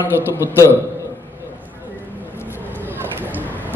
भगवान गौतम बुद्ध.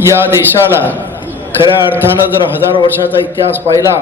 या देशाला खऱ्या अर्थानं जर हजार वर्षाचा इतिहास पाहिला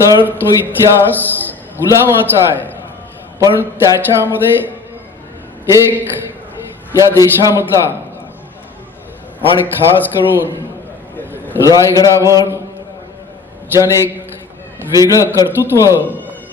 तर तो इतिहास गुलामाचा आहे. पण त्याच्यामध्ये एक या देशामधला आणि खास करून रायगडावर ज्याने एक वेगळं कर्तृत्व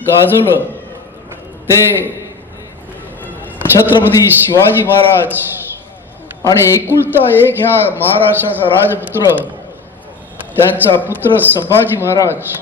गाजवलं ते छत्रपती शिवाजी महाराज आणि एकुलता एक ह्या महाराष्ट्राचा राजपुत्र त्यांचा पुत्र संभाजी महाराज.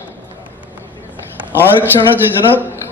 आरक्षणाचे जनक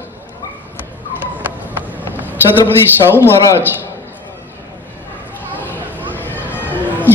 छत्रपती शाहू महाराज.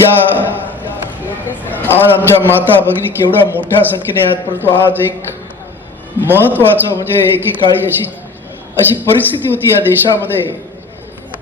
या आज आमच्या माता भगिनी केवढ्या मोठ्या संख्येने आहेत परंतु आज एक महत्त्वाचं म्हणजे एकेकाळी अशी अशी परिस्थिती होती या देशामध्ये.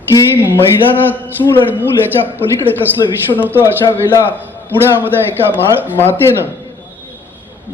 की महिलांना चूल आणि मूल याच्या पलीकडे कसलं विश्व नव्हतं अशा वेळेला पुण्यामध्ये एका मा मातेनं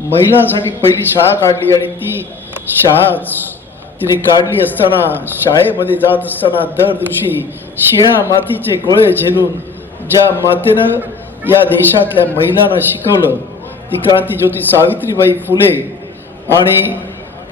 महिलांसाठी पहिली शाळा काढली आणि ती शाळाच तिने काढली असताना शाळेमध्ये जात असताना दर दिवशी शिळ्या मातीचे गोळे झेलून ज्या मातेनं या देशातल्या महिलांना शिकवलं ती क्रांती ज्योती सावित्रीबाई फुले आणि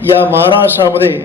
या महाराष्ट्रामध्ये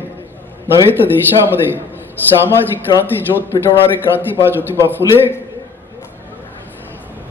नव्हे तर देशामध्ये सामाजिक क्रांती ज्योत पेटवणारे क्रांतीबा ज्योतिबा फुले.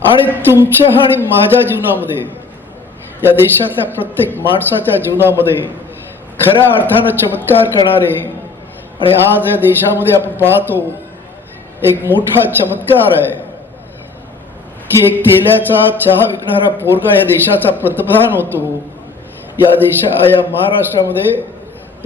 आणि तुमच्या आणि माझ्या जीवनामध्ये या देशातल्या प्रत्येक माणसाच्या जीवनामध्ये खऱ्या अर्थानं चमत्कार करणारे आणि आज या देशामध्ये आपण पाहतो एक मोठा चमत्कार आहे की एक तेल्याचा चहा विकणारा पोरगा या देशाचा पंतप्रधान होतो. या देशा या महाराष्ट्रामध्ये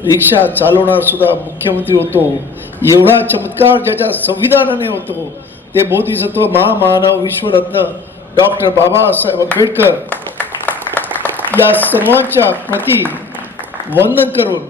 रिक्षा चालवणार सुद्धा मुख्यमंत्री होतो. एवढा चमत्कार ज्याच्या संविधानाने होतो ते बोधिसत्व महामानव विश्वरत्न डॉक्टर बाबासाहेब आंबेडकर या सर्वांच्या प्रती वंदन करून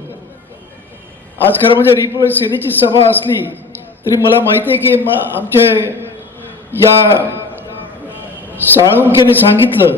आज खरं म्हणजे रिपब्लिक सेनेची सभा असली तरी मला माहिती आहे की म आमचे या साळुंकेने सांगितलं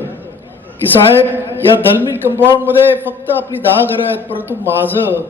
की साहेब या धलमिल कंपाऊंडमध्ये फक्त आपली दहा घरं आहेत परंतु माझं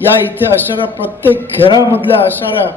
या इथे असणाऱ्या प्रत्येक घरामधल्या असणाऱ्या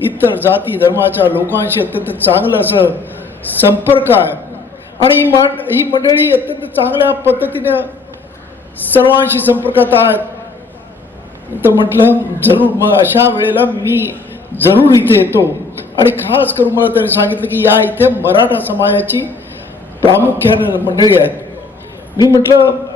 इतर जाती धर्माच्या लोकांशी अत्यंत चांगलं असं संपर्क आहे. आणि ही मांड ही मंडळी अत्यंत चांगल्या पद्धतीनं सर्वांशी संपर्कात आहेत. तर म्हटलं जरूर मग अशा वेळेला मी जरूर इथे येतो. आणि खास करून मला त्याने सांगितलं की या इथे मराठा समाजाची प्रामुख्याने मंडळी आहेत. मी म्हटलं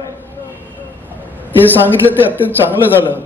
ते सांगितलं ते अत्यंत चांगलं झालं.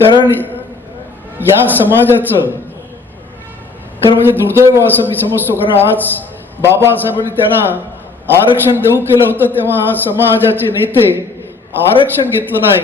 कारण या समाजाचं खरं म्हणजे दुर्दैव असं मी समजतो कारण आज बाबासाहेबांनी त्यांना आरक्षण देऊ केलं होतं तेव्हा हा समाजाचे नेते आरक्षण घेतलं नाही.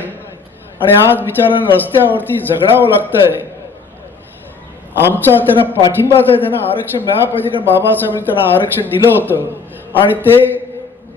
आणि आज बिचारांना रस्त्यावरती झगडावं लागतंय. आमचा त्यांना पाठिंबाच आहे त्यांना आरक्षण मिळालं पाहिजे कारण बाबासाहेबांनी त्यांना आरक्षण दिलं होतं. आणि ते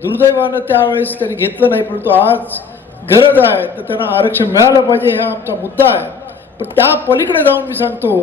दुर्दैवानं त्यावेळेस त्यांनी घेतलं नाही परंतु आज गरज आहे. तर त्यांना आरक्षण मिळालं पाहिजे हा आमचा मुद्दा आहे. पण त्या पलीकडे जाऊन मी सांगतो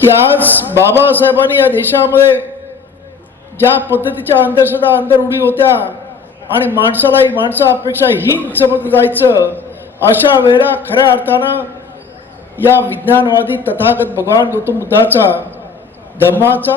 की आज बाबासाहेबांनी या देशामध्ये ज्या पद्धतीच्या अंधश्रद्धा अंधरूढी होत्या आणि माणसालाही माणसापेक्षा हीन समजलं जायचं अशा वेळेला खऱ्या अर्थानं या विज्ञानवादी तथागत भगवान गौतम बुद्धाचा धम्माचा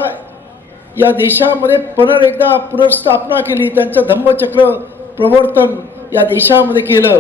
या देशामध्ये पुनरेकदा पुनर्स्थापना केली त्यांचं धम्मचक्र प्रवर्तन या देशामध्ये केलं.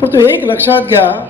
परंतु एक लक्षात घ्या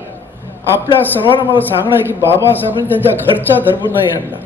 आपल्या सर्वांना मला सांगणं आहे की बाबासाहेबांनी त्यांच्या घरचा धर्म नाही आणला.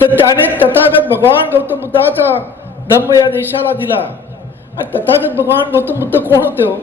तर त्याने तथागत भगवान गौतम बुद्धाचा धम्म या देशाला दिला. आणि तथागत भगवान गौतम बुद्ध कोण होते हो?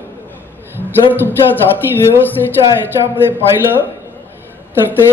जर तुमच्या जाती व्यवस्थेच्या ह्याच्यामध्ये पाहिलं तर ते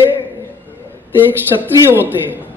ते एक क्षत्रिय होते.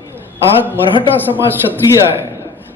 आज मराठा समाज क्षत्रिय आहे.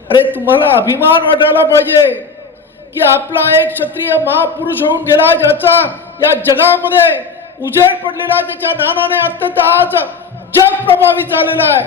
अरे तुम्हाला अभिमान वाटायला पाहिजे की आपला एक क्षत्रिय महापुरुष होऊन गेला ज्याचा या जगामध्ये उजेड पडलेला त्याच्या नानाने अत्यंत आज जग प्रभावित झालेला आहे.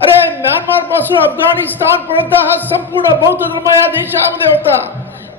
अरे म्यानमारपासून अफगाणिस्तान पर्यंत हा संपूर्ण बौद्ध धर्म या देशामध्ये होता.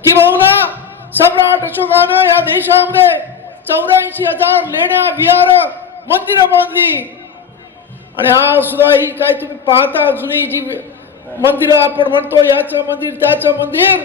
किंबहुना सम्राट अशोकानं या देशामध्ये चौऱ्याऐंशी हजार लेण्या विहार मंदिरं बांधली. आणि आज सुद्धा ही काय तुम्ही पाहता जुनी जी मंदिरं आपण म्हणतो याचं मंदिर त्याचं मंदिर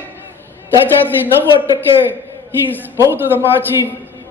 त्याच्यातली नव्वद टक्के ही बौद्ध धर्माची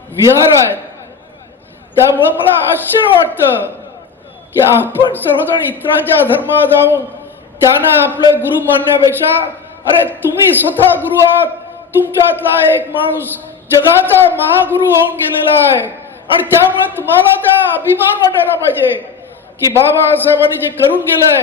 विहार आहेत. त्यामुळं मला आश्चर्य वाटतं की आपण सर्वजण इतरांच्या धर्मात जाऊन त्यांना आपले गुरु मानण्यापेक्षा अरे तुम्ही स्वतः गुरु आहात तुमच्यातला एक माणूस जगाचा महागुरु होऊन गेलेला आहे. आणि त्यामुळे तुम्हाला त्या अभिमान वाटायला पाहिजे. की बाबासाहेबांनी जे करून गेलंय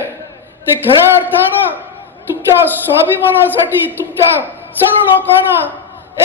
ते खऱ्या अर्थानं तुमच्या स्वाभिमानासाठी तुमच्या सर्व लोकांना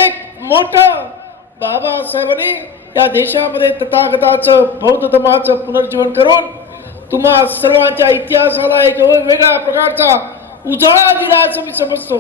एक मोठं बाबासाहेबांनी या देशामध्ये तथागताचं बौद्ध धर्माचं पुनर्जीवन करून तुम्हा सर्वांच्या इतिहासाला एक वेगळ्या प्रकारचा उजाळा दिला असं मी समजतो.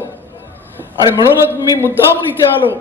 आणि म्हणूनच मी मुद्दाम इथे आलो.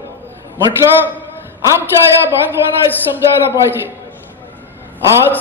म्हटलं आमच्या या बांधवांना समजायला पाहिजे. आज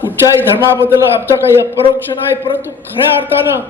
कुठच्याही धर्माबद्दल आमचा काही अपरोक्ष नाही परंतु खऱ्या अर्थानं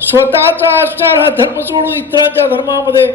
स्वतःचा असणार हा धर्म सोडून इतरांच्या धर्मामध्ये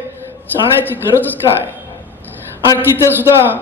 जाण्याची गरजच काय? आणि तिथे सुद्धा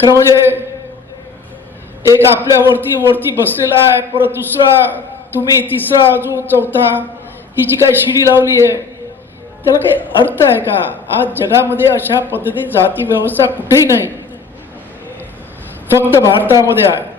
खरं म्हणजे एक आपल्यावरती वरती बसलेला आहे परत दुसरा तुम्ही तिसरा अजून चौथा ही जी काही शिडी लावली आहे त्याला काही अर्थ आहे का? आज जगामध्ये अशा पद्धतीने जाती व्यवस्था कुठेही नाही. फक्त भारतामध्ये आहे.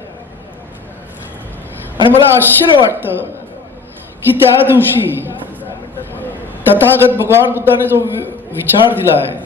आणि मला आश्चर्य वाटतं की त्या दिवशी तथागत भगवान बुद्धाने जो वि- विचार दिला आहे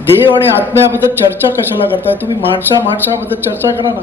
देव आणि आत्म्याबद्दल चर्चा कशाला करताय? तुम्ही माणसा माणसाबद्दल चर्चा करा ना.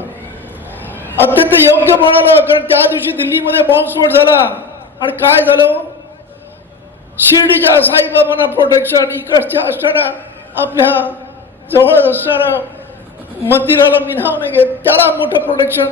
अत्यंत योग्य म्हणालं कारण त्या दिवशी दिल्लीमध्ये बॉम्बस्फोट झाला. आणि काय झालं? शिर्डीच्या साईबाबांना प्रोटेक्शन इकडच्या असणाऱ्या आपल्या जवळच असणाऱ्या मंदिराला मिनाव नाही घेत त्याला मोठं प्रोटेक्शन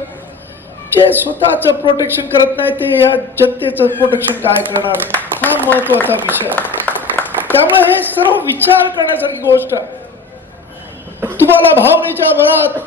जे स्वतःचं प्रोटेक्शन करत नाही ते या जनतेचं प्रोटेक्शन काय करणार? हा महत्त्वाचा विषय. आहे त्यामुळे हे सर्व विचार करण्यासारखी गोष्ट. आहे तुम्हाला भावनेच्या भरात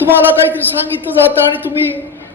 तुम्हाला काहीतरी सांगितलं जातं आणि तुम्ही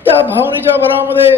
त्या भावनेच्या भरामध्ये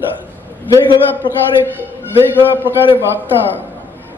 वेगवेगळ्या प्रकारे वेगवेगळ्या प्रकारे वागता.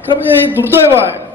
खरं म्हणजे हे दुर्दैव आहे.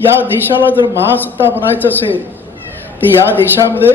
या देशाला जर महासत्ता बनायचं असेल तर या देशामध्ये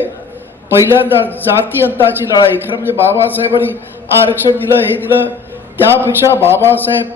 पहिल्यांदा जाती अंताची लढाई. खरं म्हणजे बाबासाहेबांनी आरक्षण दिलं हे दिलं. त्यापेक्षा बाबासाहेब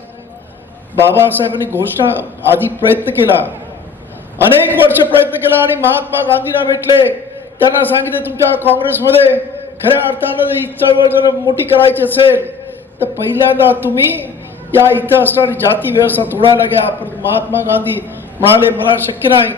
बाबासाहेबांनी घोषणा आधी प्रयत्न केला. अनेक वर्ष प्रयत्न केला आणि महात्मा गांधींना भेटले. त्यांना सांगितले तुमच्या काँग्रेसमध्ये खऱ्या अर्थानं ही चळवळ जर मोठी करायची असेल तर पहिल्यांदा तुम्ही या इथं असणारी जाती व्यवस्था तोडायला घ्या. पण महात्मा गांधी म्हणाले मला शक्य नाही.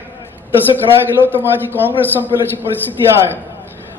तसं करायला गेलो तर माझी काँग्रेस संपल्याची परिस्थिती आहे.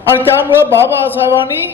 आणि त्यामुळं बाबासाहेबांनी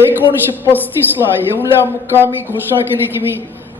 एकोणीसशे पस्तीसला येवल्या मुक्कामी घोषणा केली की मी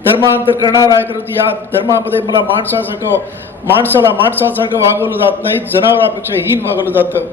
धर्मांतर करणार आहे. करत या धर्मामध्ये मला माणसासारखं माणसाला माणसासारखं वागवलं जात नाही जनावरापेक्षा हीन वागवलं जातं.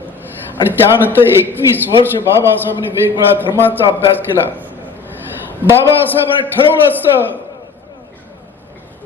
आणि त्यानंतर एकवीस वर्ष बाबासाहेबांनी वेगवेगळ्या धर्मांचा अभ्यास केला. बाबासाहेबांनी ठरवलं असतं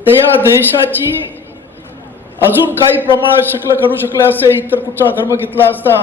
तर या देशाची अजून काही प्रमाणात शकलं करू शकले असते इतर कुठचा धर्म घेतला असता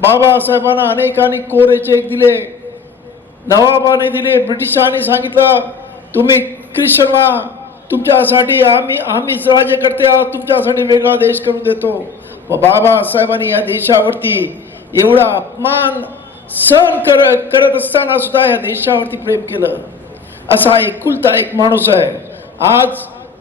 बाबासाहेबांना अनेकांनी कोरे चेक दिले नवाबाने दिले ब्रिटिशांनी सांगितलं तुम्ही ख्रिश्चन व्हा तुमच्यासाठी आम्ही आम्हीच राज्यकर्ते आहोत तुमच्यासाठी वेगळा देश करून देतो. व बाबासाहेबांनी या देशावरती एवढा अपमान सहन कर करत असताना सुद्धा या देशावरती प्रेम केलं. असा एकुलता एक माणूस आहे. आज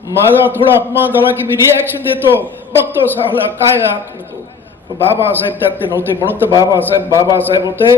माझा थोडा अपमान झाला की मी रिॲक्शन देतो. बघतो साला काय हा करतो बाबासाहेब त्यात ते नव्हते म्हणून तर बाबासाहेब बाबासाहेब होते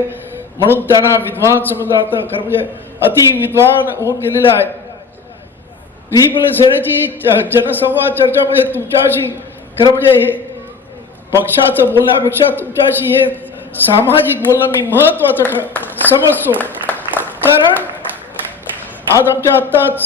म्हणून त्यांना विद्वान समजलं जातं खरं म्हणजे अति विद्वान होऊन गेलेले आहेत रिपब्लिक सेनेची जनसंवाद चर्चा म्हणजे तुमच्याशी खरं म्हणजे हे पक्षाचं बोलण्यापेक्षा तुमच्याशी हे सामाजिक बोलणं मी महत्त्वाचं समजतो कारण आज आमच्या आत्ताच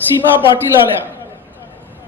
सीमा पाटील आल्या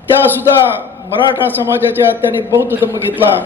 त्या सुद्धा मराठा समाजाच्या त्याने बौद्ध धर्म घेतला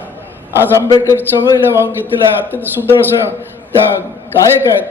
आज आंबेडकर चळवळीला वाहून घेतलेलं आहे अत्यंत सुंदर असं त्या गायक आहेत.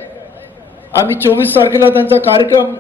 आम्ही चोवीस तारखेला त्यांचा कार्यक्रम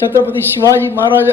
छत्रपती शिवाजी महाराज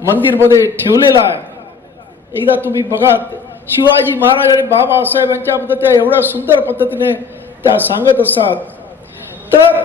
मंदिरमध्ये ठेवलेला आहे. एकदा तुम्ही बघा शिवाजी महाराज आणि बाबासाहेब यांच्याबद्दल त्या एवढ्या सुंदर पद्धतीने त्या सांगत असतात. तर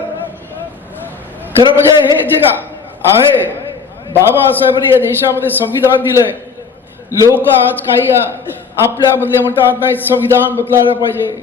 खरं म्हणजे हे जे का आहे बाबासाहेबांनी या देशामध्ये संविधान दिलंय. लोक आज काही आपल्यामधले म्हणतात नाही संविधान बदलायला पाहिजे.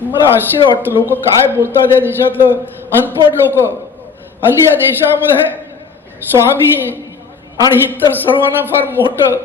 मला आश्चर्य वाटतं लोक काय बोलतात या देशातलं? अनपढ लोक. हल्ली या देशामध्ये स्वामी आणि इतर सर्वांना फार मोठं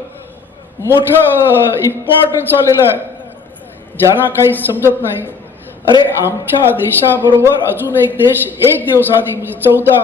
मोठं इम्पॉर्टन्स आलेलं आहे. ज्यांना काही समजत नाही. अरे आमच्या देशाबरोबर अजून एक देश एक दिवस आधी म्हणजे चौदा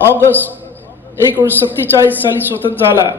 ऑगस्ट एकोणीसशे सत्तेचाळीस साली स्वतंत्र झाला.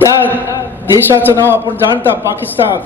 त्या देशाचं नाव आपण जाणता पाकिस्तान.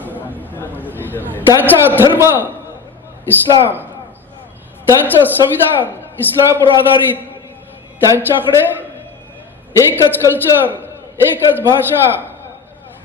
त्यांचा धर्म इस्लाम त्यांचं संविधान इस्लामवर आधारित. त्यांच्याकडे एकच कल्चर एकच भाषा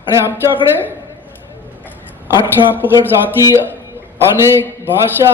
आणि आमच्याकडे अठरा पगड जाती अनेक भाषा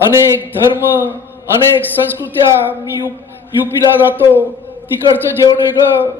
अनेक धर्म अनेक संस्कृत्या मी यू युपीला जातो. तिकडचं जेवण वेगळं.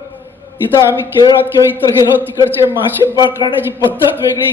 तिथं आम्ही केरळात किंवा इतर गेलो तिकडचे मासे करण्याची पद्धत वेगळी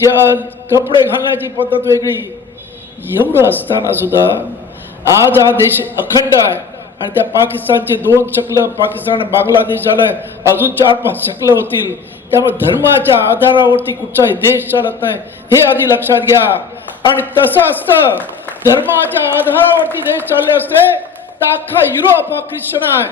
ज्या कपडे घालण्याची पद्धत वेगळी. एवढं असताना सुद्धा आज हा देश अखंड आहे. आणि त्या पाकिस्तानचे दोन शकलं पाकिस्तान आणि बांगलादेश झालंय अजून चार पाच शकलं होतील. त्यामुळे धर्माच्या आधारावरती कुठचाही देश चालत नाही हे आधी लक्षात घ्या. आणि तसं असतं धर्माच्या आधारावरती देश चालले असते तर अख्खा युरोप हा ख्रिश्चन आहे.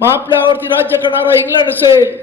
मग आपल्यावरती राज्य करणारा इंग्लंड असेल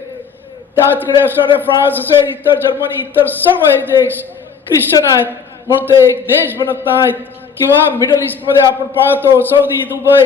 त्या तिकडे असणारे फ्रान्स असेल इतर जर्मनी इतर सर्व हे देश ख्रिश्चन आहेत म्हणून ते एक देश बनत नाहीत. किंवा मिडल ईस्टमध्ये आपण पाहतो सौदी दुबई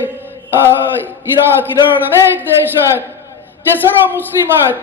इराक इराण अनेक देश आहेत ते सर्व मुस्लिम आहेत.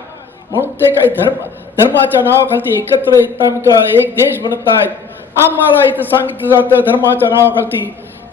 म्हणून ते काही धर्म धर्माच्या नावाखालती एकत्र येत म्हणजे एक देश बनत नाहीत. आम्हाला इथं सांगितलं जातं धर्माच्या नावाखालती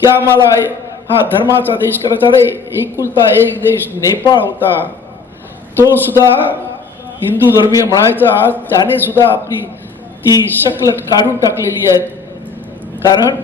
की आम्हाला हा धर्माचा देश करायचा. रे एकुलता एक देश नेपाळ होता. तो सुद्धा हिंदू धर्मीय म्हणायचा. आज त्याने सुद्धा आपली ती शक्ल काढून टाकलेली आहे. कारण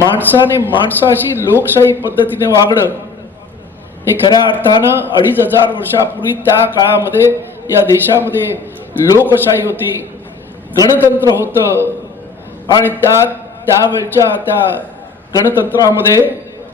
माणसाने माणसाशी लोकशाही पद्धतीने वागणं हे खऱ्या अर्थानं अडीच हजार वर्षापूर्वी त्या काळामध्ये या देशामध्ये लोकशाही होती गणतंत्र होतं आणि त्या त्यावेळच्या त्या गणतंत्रामध्ये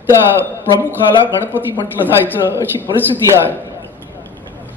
त्या प्रमुखाला गणपती म्हटलं जायचं अशी परिस्थिती आहे.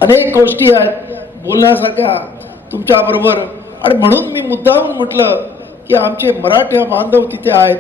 अनेक गोष्टी आहेत. बोलण्यासारख्या तुमच्याबरोबर. आणि म्हणून मी मुद्दाहून म्हटलं की आमचे मराठे बांधव तिथे आहेत.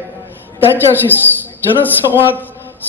त्यांच्याशी जनसंवाद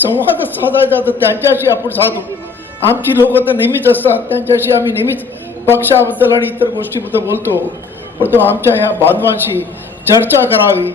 संवाद साधायचा तर त्यांच्याशी आपण साधू. आमची लोक तर नेहमीच असतात. त्यांच्याशी आम्ही नेहमीच पक्षाबद्दल आणि इतर गोष्टीबद्दल बोलतो. पण तो आमच्या ह्या बांधवांशी चर्चा करावी.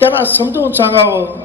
त्यांना समजवून सांगावं.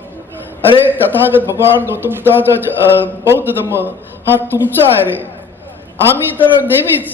अरे तथागत भगवान गौतम बुद्धाचा ज- बौद्ध धर्म हा तुमचा आहे रे. आम्ही तर नेहमीच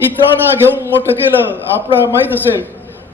इतरांना घेऊन मोठं केलं. आपल्याला माहीत असेल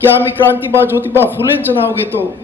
की आम्ही क्रांतीबा ज्योतिबा फुलेंचं नाव घेतो.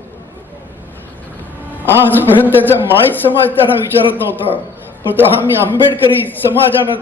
आजपर्यंत त्यांचा माळी समाज त्यांना विचारत नव्हता. परंतु आम्ही आंबेडकरी समाजानं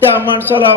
त्या माणसाला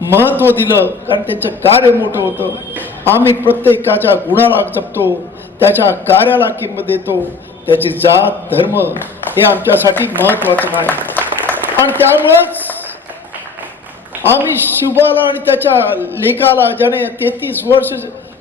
महत्त्व दिलं कारण त्यांचं कार्य मोठं होतं. आम्ही प्रत्येकाच्या गुणाला जपतो. त्याच्या कार्याला किंमत देतो त्याची जात धर्म हे आमच्यासाठी महत्त्वाचं नाही आणि त्यामुळंच आम्ही शिवाला आणि त्याच्या लेखाला ज्याने तेहतीस वर्ष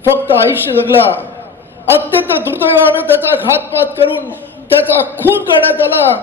फक्त आयुष्य जगला अत्यंत दुर्दैवानं त्याचा घातपात करून त्याचा खून करण्यात आला.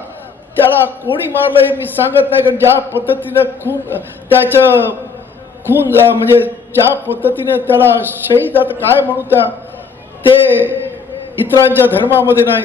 त्याला कोणी मारलं हे मी सांगत नाही कारण ज्या पद्धतीनं खून त्याचं खून म्हणजे ज्या पद्धतीने त्याला शहीद आता काय म्हणू त्या ते इतरांच्या धर्मामध्ये नाही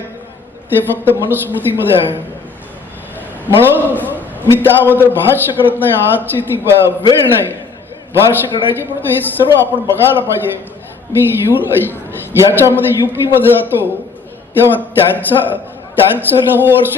ते फक्त मनुस्मृतीमध्ये आहे. म्हणून मी त्याबद्दल भाष्य करत नाही आजची ती वेळ नाही. भाष्य करायची परंतु हे सर्व आपण बघायला पाहिजे. मी यू याच्यामध्ये यू पीमध्ये जातो तेव्हा त्यांचा त्यांचं नववर्ष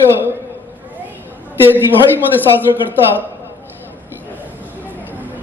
ते दिवाळीमध्ये साजरं करतात.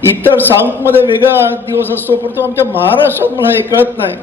इतर साऊथमध्ये वेगळा दिवस असतो परंतु आमच्या महाराष्ट्रात मला हे कळत नाही.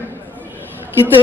की ते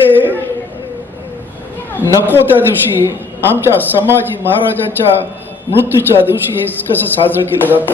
नको त्या दिवशी आमच्या समाजी महाराजांच्या मृत्यूच्या दिवशी हे कसं साजरं केलं जातं.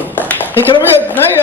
हे खरं म्हणजे नाही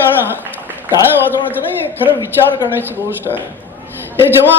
टाळ्या वाजवण्याचं नाही हे खरं विचार करण्याची गोष्ट आहे. हे जेव्हा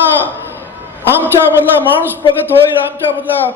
आमच्यामधला माणूस प्रगत होईल आमच्यामधला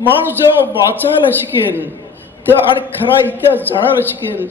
माणूस जेव्हा वाचायला शिकेल तेव्हा आणि खरा इतिहास जाणायला शिकेल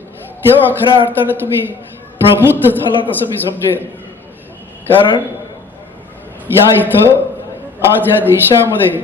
तेव्हा खऱ्या अर्थाने तुम्ही प्रबुद्ध झालात असं मी समजेन. कारण या इथं आज या देशामध्ये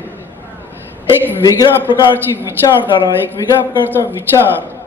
एक वेगळ्या प्रकारची विचारधारा एक वेगळ्या प्रकारचा विचार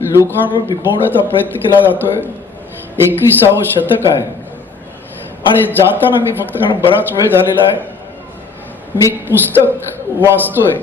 लोकांवर बिंबवण्याचा प्रयत्न केला जातोय. एकविसावं शतक आहे. आणि जाताना मी फक्त कारण बराच वेळ झालेला आहे. मी एक पुस्तक वाचतोय.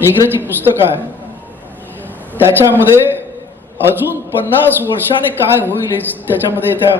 इंग्रजी पुस्तक आहे. त्याच्यामध्ये अजून पन्नास वर्षाने काय होईल हे त्याच्यामध्ये त्या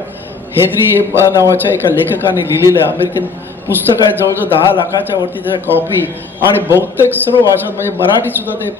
हेनरी अ, नावाच्या एका लेखकाने लिहिलेलं आहे. अमेरिकन पुस्तक आहे. जवळजवळ दहा लाखाच्या वरती त्याच्या कॉपी आणि बहुतेक सर्व भाषात म्हणजे मराठीसुद्धा ते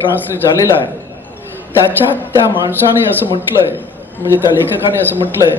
ट्रान्सलेट झालेलं आहे. त्याच्यात त्या माणसाने असं म्हटलं आहे म्हणजे त्या लेखकाने असं म्हटलं आहे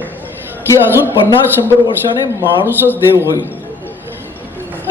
की अजून पन्नास शंभर वर्षाने माणूसच देव होईल.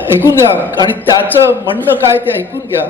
ऐकून घ्या. आणि त्याचं म्हणणं काय ते ऐकून घ्या.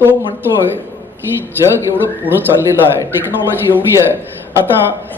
तो म्हणतोय की जग एवढं पुढं चाललेलं आहे. टेक्नॉलॉजी एवढी आहे. आता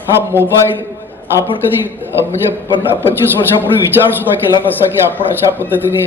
हा मोबाईल आपण कधी म्हणजे पन्ना पंचवीस वर्षापूर्वी विचारसुद्धा केला नसता की आपण अशा पद्धतीने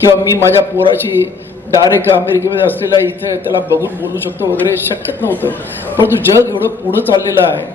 किंवा मी माझ्या पोराशी डायरेक्ट अमेरिकेमध्ये असलेला इथे त्याला बघून बोलू शकतो वगैरे शक्यच नव्हतं. परंतु जग एवढं पुढं चाललेलं आहे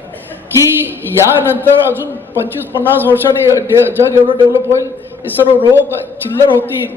की यानंतर अजून पंचवीस पन्नास वर्षाने डे जग एवढं डेव्हलप होईल? हे सर्व रोग चिल्लर होतील.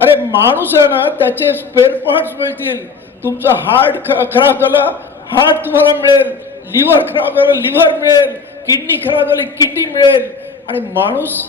अरे माणूस आहे ना त्याचे स्पेअर पार्ट्स मिळतील. तुमचं हार्ट ख खराब झालं हार्ट तुम्हाला मिळेल. लिव्हर खराब झालं लिव्हर मिळेल. किडनी खराब झाली किडनी मिळेल. आणि माणूस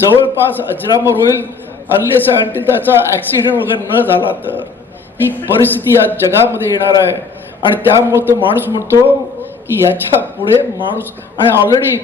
जवळपास अजरामर होईल अनलेस अँटी त्याचा ॲक्सिडेंट वगैरे न झाला तर. ही परिस्थिती आज जगामध्ये येणार आहे. आणि त्यामुळं तो माणूस म्हणतो की याच्यापुढे माणूस आणि ऑलरेडी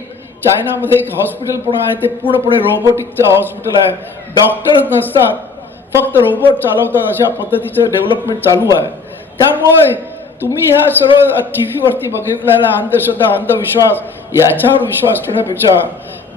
चायनामध्ये एक हॉस्पिटल पण आहे ते पूर्णपणे रोबोटिकचं हॉस्पिटल आहे. डॉक्टरच नसतात फक्त रोबोट चालवतात अशा पद्धतीचं डेव्हलपमेंट चालू आहे. त्यामुळे तुम्ही ह्या सर्व टी व्हीवरती बघितलेला अंधश्रद्धा अंधविश्वास याच्यावर विश्वास ठेवण्यापेक्षा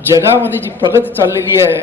जगामध्ये जी प्रगती चाललेली आहे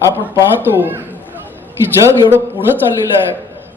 आपण पाहतो की जग एवढं पुढं चाललेलं आहे.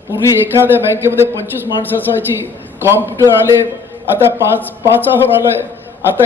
पूर्वी एखाद्या बँकेमध्ये पंचवीस माणसं असायची कॉम्प्युटर आले आता पाच पाचावर आलं आहे आता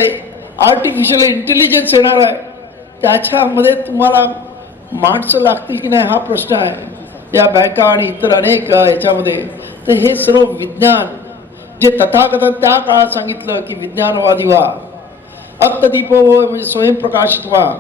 आर्टिफिशियल इंटेलिजन्स येणार आहे. त्याच्यामध्ये तुम्हाला माणसं लागतील की नाही हा प्रश्न आहे. या बँका आणि इतर अनेक याच्यामध्ये. तर हे सर्व विज्ञान जे तथाकथन त्या काळात सांगितलं की विज्ञानवादी व्हा अक्तदीप म्हणजे स्वयंप्रकाशित व्हा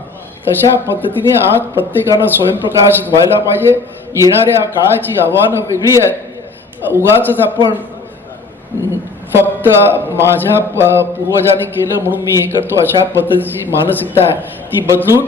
तशा पद्धतीने आज प्रत्येकानं स्वयंप्रकाशित व्हायला पाहिजे. येणाऱ्या काळाची आव्हानं वेगळी आहेत. उगाच आपण फक्त माझ्या प- पूर्वजांनी केलं म्हणून मी हे करतो अशा पद्धतीची मानसिकता आहे. ती बदलून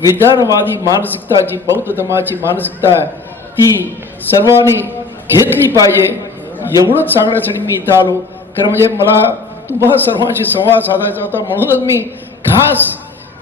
विज्ञानवादी मानसिकता जी बौद्ध धर्माची मानसिकता आहे ती सर्वांनी घेतली पाहिजे. एवढंच सांगण्यासाठी मी इथं आलो. कारण म्हणजे मला तुम्हा सर्वांशी संवाद साधायचा होता. म्हणूनच मी खास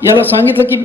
याला सांगितलं की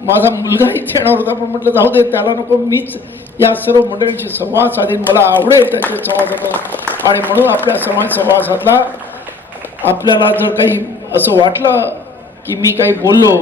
माझा मुलगा इथे येणार होता. पण म्हटलं जाऊ दे त्याला नको. मीच या सर्व मंडळींशी संवाद साधेन. मला आवडेल त्यांचे संवाद आणि म्हणून आपल्या सर्वांशी संवाद साधला. आपल्याला जर काही असं वाटलं की मी काही बोललो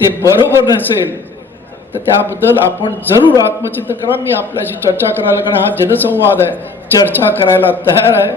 ते बरोबर नसेल तर त्याबद्दल आपण जरूर आत्मचिंतन करा. मी आपल्याशी चर्चा करायला कारण हा जनसंवाद आहे. चर्चा करायला तयार आहे.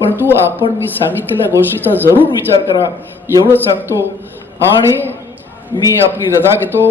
परंतु आपण मी सांगितलेल्या गोष्टीचा जरूर विचार करा. एवढं सांगतो. आणि मी आपली रजा घेतो.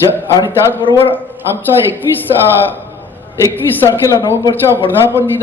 ज आणि त्याचबरोबर आमचा एकवीस एकवीस तारखेला नोव्हेंबरच्या वर्धापन दिन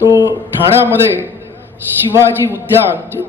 तो ठाण्यामध्ये शिवाजी उद्यान जे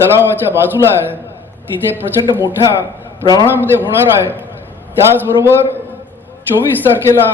तलावाच्या बाजूला आहे तिथे प्रचंड मोठ्या प्रमाणामध्ये होणार आहे. त्याचबरोबर चोवीस तारखेला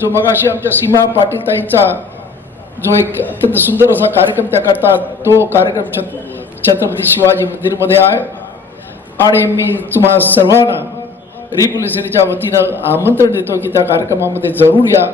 जो मगाशी आमच्या सीमा पाटील ताईंचा जो एक अत्यंत सुंदर असा कार्यक्रम त्या करतात तो कार्यक्रम छत छत्रपती शिवाजी मंदिरमध्ये आहे. आणि मी तुम्हा सर्वांना रिपोलिसनीच्या वतीनं आमंत्रण देतो की त्या कार्यक्रमामध्ये जरूर या.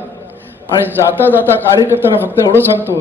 आणि जाता जाता कार्यकर्त्यांना फक्त एवढं सांगतो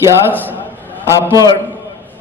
की आज आपण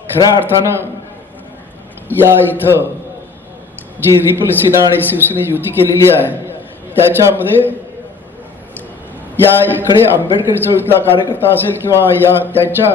खऱ्या अर्थानं या इथं जी रिपलसेना आणि शिवसेने युती केलेली आहे त्याच्यामध्ये या इकडे आंबेडकरी चळवळीतला कार्यकर्ता असेल किंवा या त्यांच्या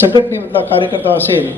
संघटनेमधला कार्यकर्ता असेल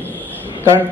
कारण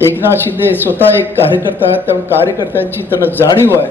एकनाथ शिंदे स्वतः एक कार्यकर्ता आहेत त्यामुळे कार्यकर्त्यांची त्यांना जाणीव आहे.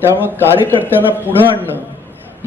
त्यामुळे कार्यकर्त्यांना पुढं आणणं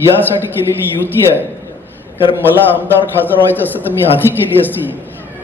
यासाठी केलेली युती आहे. कारण मला आमदार खासदार व्हायचं असतं तर मी आधी केली असती.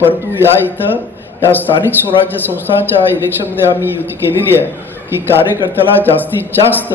परंतु या इथं या स्थानिक स्वराज्य संस्थांच्या इलेक्शनमध्ये आम्ही युती केलेली आहे की कार्यकर्त्याला जास्तीत जास्त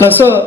कसं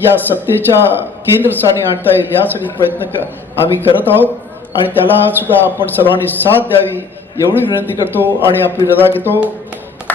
या सत्तेच्या केंद्रस्थानी आणता येईल यासाठी प्रयत्न क आम्ही करत आहोत. आणि त्याला सुद्धा आपण सर्वांनी साथ द्यावी एवढी विनंती करतो आणि आपली रजा घेतो.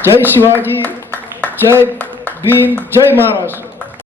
जय शिवाजी जय भीम जय महाराष्ट्र.